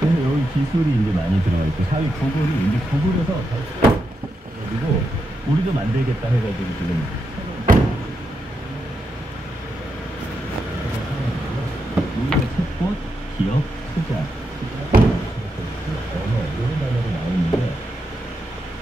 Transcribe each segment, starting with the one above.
그래서 여기 기술이 이제 많이 들어가 있고 사회 구글이 이제 구글에서 그리고 우리도 만들겠다 해가지고 지금. 우리가 챗봇, 기업, 투자. 언어 이런 단어로 나오는데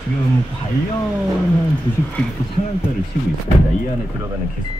지금 관련한 주식들이 또 상한가를 치고 있습니다. 이 안에 들어가는 기술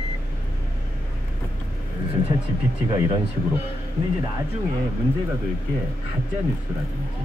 지금 챗 GPT가 이런 식으로. 근데 이제 나중에 문제가 될 게 가짜 뉴스라든지.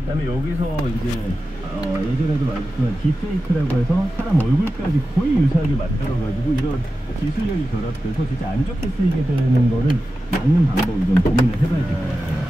그다음에 여기서 이제 어, 예전에도 말했지만 딥페이크라고 해서 사람 얼굴까지 거의 유사하게 만들어가지고 이런 기술력이 결합돼서 진짜 안 좋게 쓰이게 되는 거를 막는 방법을 좀 고민을 해봐야 될 것 같아요.